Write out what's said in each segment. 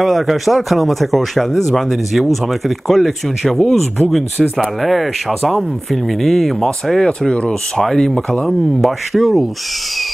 Evet arkadaşlar kanalıma tekrar hoş geldiniz. Ben Deniz Yavuz, Amerika'daki koleksiyoncu Yavuz. Bugün sizlerle Shazam filmini masaya yatırıyoruz. Haydi bakalım başlıyoruz.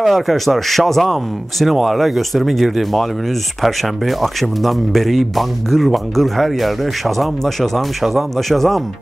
Evet arkadaşlar Shazam sinemalarda gösterime girdi. Malumunuz Perşembe akşamından beri bangır bangır her yerde Shazam da Shazam, Shazam da Shazam.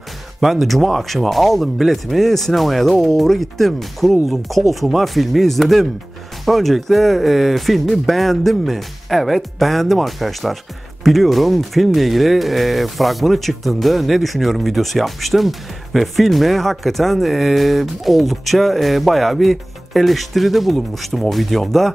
Ben de cuma akşamı aldım biletimi sinemaya doğru gittim. Kuruldum koltuğuma filmi izledim. Öncelikle e, filmi beğendim mi? Evet beğendim arkadaşlar. Biliyorum filmle ilgili e, fragmanı çıktığında ne düşünüyorum videosu yapmıştım. Ve filme hakikaten e, oldukça e, bayağı bir eleştiride bulunmuştum o videomda.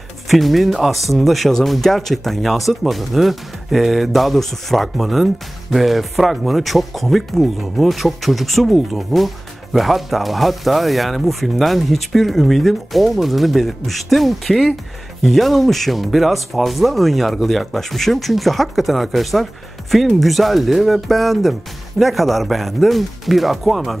Filmin aslında Shazam'ı gerçekten yansıtmadığını, e, daha doğrusu fragmanın ve fragmanı çok komik bulduğumu, çok çocuksu bulduğumu ve hatta ve hatta yani bu filmden hiçbir ümidim olmadığını belirtmiştim ki yanılmışım. Biraz fazla ön yargılı yaklaşmışım. Çünkü hakikaten arkadaşlar film güzeldi ve beğendim. Ne kadar beğendim? Bir Aquaman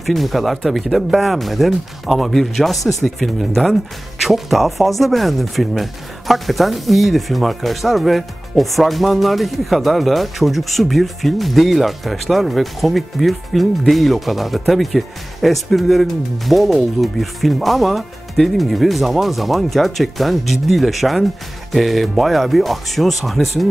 filmi kadar tabii ki de beğenmedim. Ama bir Justice League filminden çok daha fazla beğendim filmi. Hakikaten iyiydi film arkadaşlar ve o fragmanlardaki kadar da çocuksu bir film değil arkadaşlar ve komik bir film değil o kadar da. Tabii ki esprilerin bol olduğu bir film ama dediğim gibi zaman zaman gerçekten ciddileşen e, bayağı bir aksiyon sahnesinin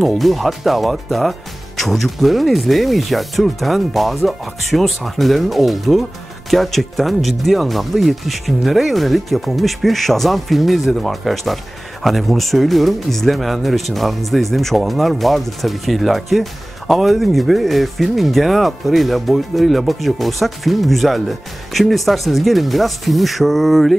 olduğu hatta hatta çocukların izleyemeyeceği türden bazı aksiyon sahnelerinin olduğu gerçekten ciddi anlamda yetişkinlere yönelik yapılmış bir Shazam filmi izledim arkadaşlar. Hani bunu söylüyorum izlemeyenler için aranızda izlemiş olanlar vardır tabii ki illaki. Ama dediğim gibi e, filmin genel hatlarıyla, boyutlarıyla bakacak olursak film güzeldi. Şimdi isterseniz gelin biraz filmi şöyle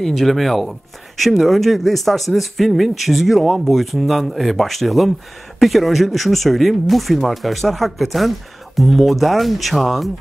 incelemeye alalım. Şimdi öncelikle isterseniz filmin çizgi roman boyutundan e, başlayalım. Bir kere öncelikle şunu söyleyeyim. Bu film arkadaşlar hakikaten modern çağın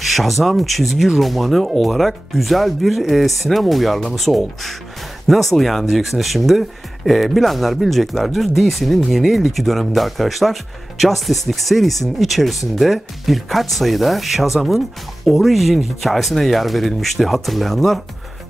Shazam çizgi romanı olarak güzel bir e, sinema uyarlaması olmuş. Nasıl yani diyeceksiniz şimdi? E, bilenler bileceklerdir. DC'nin yeni 52 döneminde arkadaşlar Justice League serisinin içerisinde birkaç sayıda Shazam'ın orijin hikayesine yer verilmişti hatırlayanlar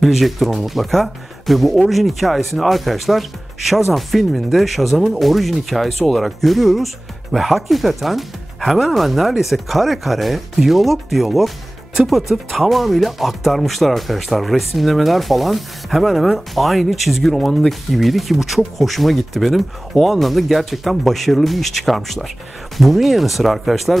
bilecektir onu mutlaka. Ve bu orijin hikayesini arkadaşlar Shazam filminde Shazam'ın orijin hikayesi olarak görüyoruz ve hakikaten hemen hemen neredeyse kare kare, diyalog diyalog tıpatıp tamamıyla aktarmışlar arkadaşlar. Resimlemeler falan hemen hemen aynı çizgi romanındaki gibiydi ki bu çok hoşuma gitti benim. O anlamda gerçekten başarılı bir iş çıkarmışlar. Bunun yanı sıra arkadaşlar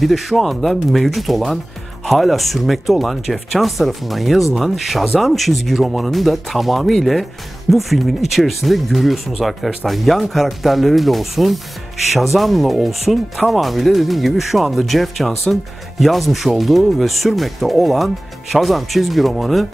bir de şu anda mevcut olan hala sürmekte olan Jeff Johns tarafından yazılan Shazam çizgi romanını da tamamıyla bu filmin içerisinde görüyorsunuz arkadaşlar. Yan karakterleriyle olsun, Shazam'la olsun tamamıyla dediğim gibi şu anda Jeff Johns'ın yazmış olduğu ve sürmekte olan Shazam çizgi romanı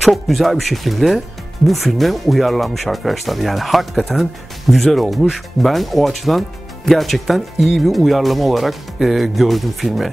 çok güzel bir şekilde bu filme uyarlanmış arkadaşlar. Yani hakikaten güzel olmuş. Ben o açıdan gerçekten iyi bir uyarlama olarak e, gördüm filmi.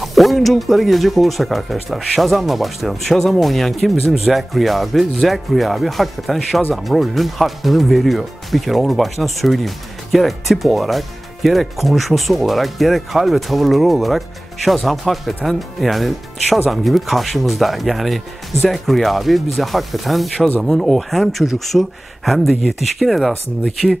Oyunculuklara gelecek olursak arkadaşlar Shazam'la başlayalım. Shazam'ı oynayan kim? Bizim Zachary abi. Zachary abi hakikaten Shazam rolünün hakkını veriyor. Bir kere onu baştan söyleyeyim. Gerek tip olarak, gerek konuşması olarak, gerek hal ve tavırları olarak Shazam hakikaten yani Shazam gibi karşımızda. Yani Zachary abi bize hakikaten Shazam'ın o hem çocuksu hem de yetişkin edasındaki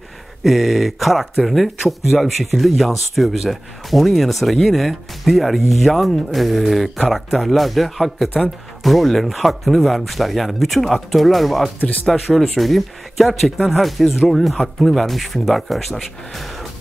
e, karakterini çok güzel bir şekilde yansıtıyor bize. Onun yanı sıra yine diğer yan e, karakterler de hakikaten rollerin hakkını vermişler. Yani bütün aktörler ve aktrisler şöyle söyleyeyim gerçekten herkes rolünün hakkını vermiş filmde arkadaşlar.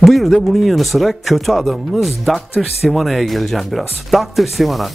Bir de bunun yanı sıra kötü adamımız Dr. Sivana'ya geleceğim biraz. Dr. Sivana.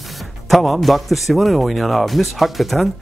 Tamam Dr. Sivana'yı oynayan abimiz hakikaten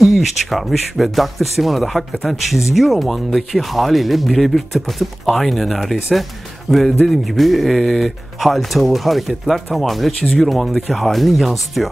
iyi iş çıkarmış ve Dr. Sivana da hakikaten çizgi romanındaki haliyle birebir tıpatıp aynı neredeyse. Ve dediğim gibi e, hal, tavır, hareketler tamamıyla çizgi romanındaki halini yansıtıyor.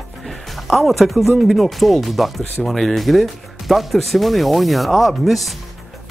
Ama takıldığım bir nokta oldu Dr. Sivana ile ilgili. Dr. Sivana'yı oynayan abimiz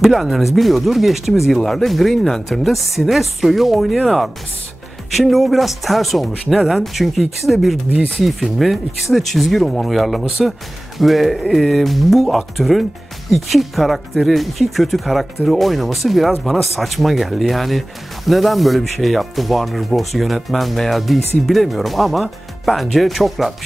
bilenleriniz biliyordur. Geçtiğimiz yıllarda Green Lantern'da Sinestro'yu oynayan abimiz. Şimdi o biraz ters olmuş. Neden? Çünkü ikisi de bir DC filmi, ikisi de çizgi roman uyarlaması ve e, bu aktörün iki karakteri, iki kötü karakteri oynaması biraz bana saçma geldi. Yani Neden böyle bir şey yaptı Warner Bros. yönetmen veya DC bilemiyorum ama bence çok rahat bir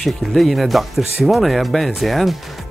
şekilde yine Dr. Sivana'ya benzeyen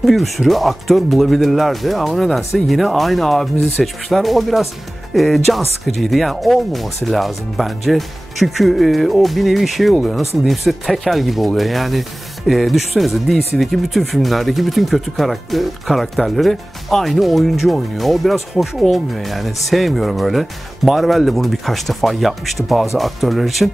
bir sürü aktör bulabilirlerdi. Ama nedense yine aynı abimizi seçmişler. O biraz e, can sıkıcıydı. Yani olmaması lazım bence. Çünkü e, o bir nevi şey oluyor. Nasıl diyeyim size tekel gibi oluyor. Yani e, düşünsenize DC'deki bütün filmlerdeki bütün kötü karakter, karakterleri aynı oyuncu oynuyor. O biraz hoş olmuyor yani. Sevmiyorum öyle. Marvel de bunu birkaç defa yapmıştı bazı aktörler için.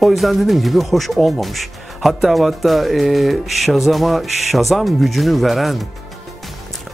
O yüzden dediğim gibi hoş olmamış. Hatta hatta e, Shazam'a Shazam gücünü veren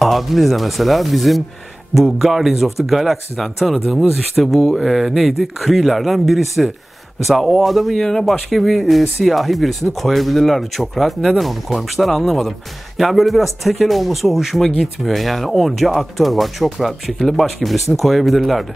abimiz de mesela bizim bu Guardians of the Galaxy'den tanıdığımız işte bu e, neydi? Kree'lerden birisi. Mesela o adamın yerine başka bir e, siyahi birisini koyabilirlerdi çok rahat. Neden onu koymuşlar anlamadım. Yani böyle biraz tekel olması hoşuma gitmiyor. Yani onca aktör var. Çok rahat bir şekilde başka birisini koyabilirlerdi.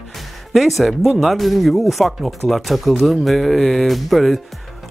Neyse bunlar dediğim gibi ufak noktalar takıldığım ve e, böyle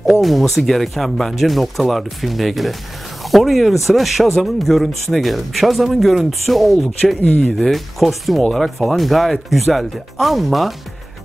olmaması gereken bence noktalardı filmle ilgili. Onun yanı sıra Shazam'ın görüntüsüne gelelim. Shazam'ın görüntüsü oldukça iyiydi. Kostüm olarak falan gayet güzeldi. Ama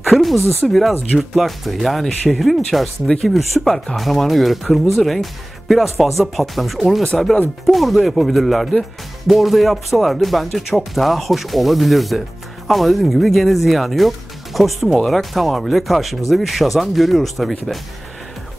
kırmızısı biraz cırtlaktı. Yani şehrin içerisindeki bir süper kahramana göre kırmızı renk biraz fazla patlamış. Onu mesela biraz bordo yapabilirlerdi. Bordo yapsalardı bence çok daha hoş olabilirdi. Ama dediğim gibi gene ziyanı yok. Kostüm olarak tamamıyla karşımızda bir Shazam görüyoruz tabii ki de.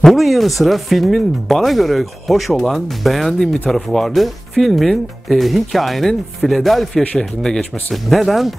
Bunun yanı sıra filmin bana göre hoş olan, beğendiğim bir tarafı vardı. Filmin e, hikayenin Philadelphia şehrinde geçmesi. Neden?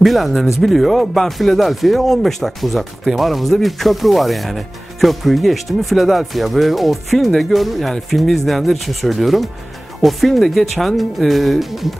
Bilenleriniz biliyor. Ben Philadelphia'ya 15 dakika uzaklıktayım. Aramızda bir köprü var yani. Köprüyü geçti mi Philadelphia ve o filmde gör yani filmi izleyenler için söylüyorum. O filmde geçen e,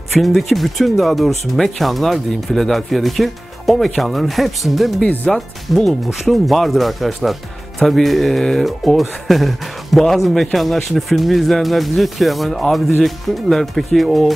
filmdeki bütün daha doğrusu mekanlar diyeyim Philadelphia'daki o mekanların hepsinde bizzat bulunmuşluğum vardır arkadaşlar. Tabii e, o bazı mekanlar şimdi filmi izleyenler diyecek ki hemen abi diyecekler peki o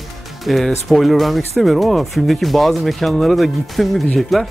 e, spoiler vermek istemiyorum ama filmdeki bazı mekanlara da gittin mi diyecekler.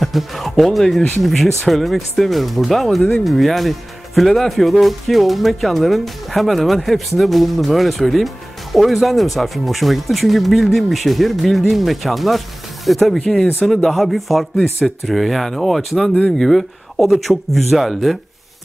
Onunla ilgili şimdi bir şey söylemek istemiyorum burada ama dediğim gibi yani Philadelphia'daki o mekanların hemen hemen hepsinde bulundum öyle söyleyeyim. O yüzden de mesela film hoşuma gitti. Çünkü bildiğim bir şehir, bildiğim mekanlar e, tabii ki insanı daha bir farklı hissettiriyor. Yani o açıdan dediğim gibi o da çok güzeldi.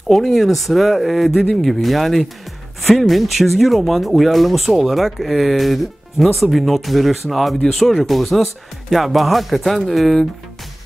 Onun yanı sıra e, dediğim gibi yani filmin çizgi roman uyarlaması olarak e, nasıl bir not verirsin abi diye soracak olursanız yani ben hakikaten e,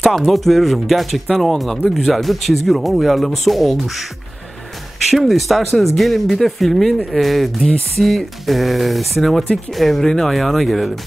tam not veririm. Gerçekten o anlamda güzel bir çizgi roman uyarlaması olmuş. Şimdi isterseniz gelin bir de filmin e, DC e, sinematik evreni ayağına gelelim.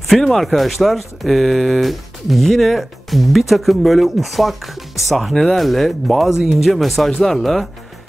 Film arkadaşlar e, yine bir takım böyle ufak sahnelerle bazı ince mesajlarla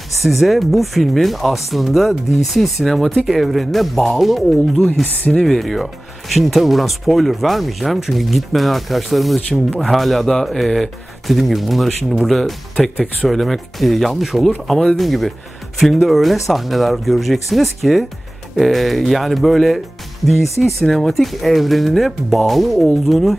size bu filmin aslında DC sinematik evrenine bağlı olduğu hissini veriyor. Şimdi tabi buradan spoiler vermeyeceğim çünkü gitmeyen arkadaşlarımız için hala da e, dediğim gibi bunları şimdi burada tek tek söylemek e, yanlış olur. Ama dediğim gibi filmde öyle sahneler göreceksiniz ki e, yani böyle DC sinematik evrenine bağlı olduğunu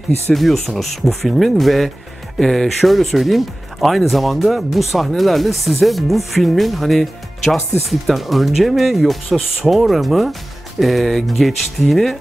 hissediyorsunuz bu filmin ve e, şöyle söyleyeyim aynı zamanda bu sahnelerle size bu filmin hani Justice League'den önce mi yoksa sonra mı e, geçtiğini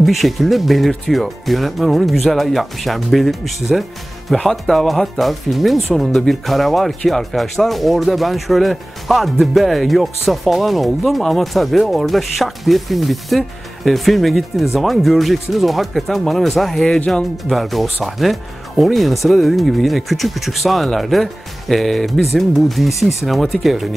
bir şekilde belirtiyor. Yönetmen onu güzel yapmış yani belirtmiş size. Ve hatta ve hatta filmin sonunda bir kare var ki arkadaşlar orada ben şöyle hadi be yoksa falan oldum ama tabii orada şak diye film bitti. E, filme gittiğiniz zaman göreceksiniz o hakikaten bana mesela heyecan verdi o sahne. Onun yanı sıra dediğim gibi yine küçük küçük sahnelerde e, bizim bu DC sinematik evreni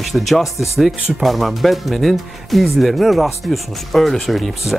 işte Justice League, Superman, Batman'in izlerine rastlıyorsunuz. Öyle söyleyeyim size.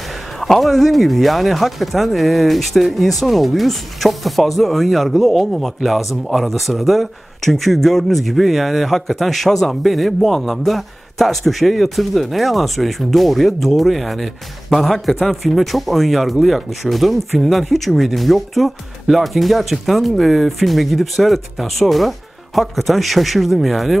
Ama dediğim gibi yani hakikaten e, işte insanoğluyuz. Çok da fazla ön yargılı olmamak lazım arada sırada. Çünkü gördüğünüz gibi yani hakikaten Shazam beni bu anlamda ters köşeye yatırdı. Ne yalan söyleyeyim şimdi doğruya doğru yani. Ben hakikaten filme çok ön yargılı yaklaşıyordum. Filmden hiç ümidim yoktu. Lakin gerçekten e, filme gidip seyrettikten sonra hakikaten şaşırdım yani.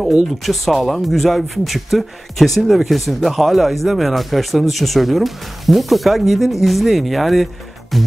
Oldukça sağlam, güzel bir film çıktı. Kesinlikle ve kesinlikle hala izlemeyen arkadaşlarımız için söylüyorum. Mutlaka gidin izleyin. Yani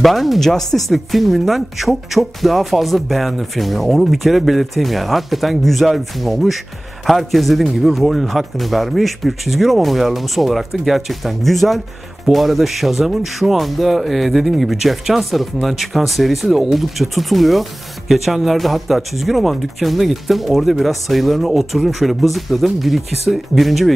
ben Justice League filminden çok çok daha fazla beğendim filmi. Onu bir kere belirteyim yani. Hakikaten güzel bir film olmuş. Herkes dediğim gibi rolün hakkını vermiş. Bir çizgi roman uyarlaması olarak da gerçekten güzel. Bu arada Shazam'ın şu anda e, dediğim gibi Jeff Johns tarafından çıkan serisi de oldukça tutuluyor. Geçenlerde hatta çizgi roman dükkanına gittim. Orada biraz sayılarını oturdum şöyle bızıkladım. Bir ikisi, birinci ve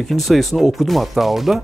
ikinci sayısını okudum hatta orada.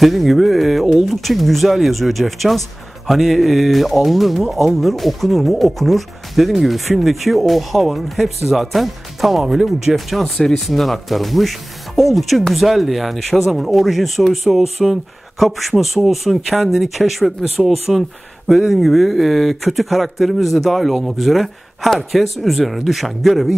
Dediğim gibi e, oldukça güzel yazıyor Jeff Johns. Hani e, alınır mı? Alınır. Okunur mu? Okunur. Dediğim gibi filmdeki o havanın hepsi zaten tamamıyla bu Jeff Johns serisinden aktarılmış. Oldukça güzeldi yani. Shazam'ın orijin story'si olsun, kapışması olsun, kendini keşfetmesi olsun ve dediğim gibi e, kötü karakterimiz de dahil olmak üzere herkes üzerine düşen görevi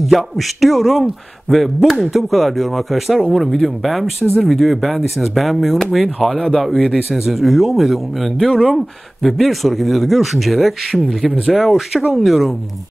yapmış diyorum. Ve bugün de bu kadar diyorum arkadaşlar. Umarım videomu beğenmişsinizdir. Videoyu beğendiyseniz beğenmeyi unutmayın. Hala daha üye değilseniz üye olmayı unutmayın diyorum. Ve bir sonraki videoda görüşünceye dek şimdilik hepinize hoşçakalın diyorum.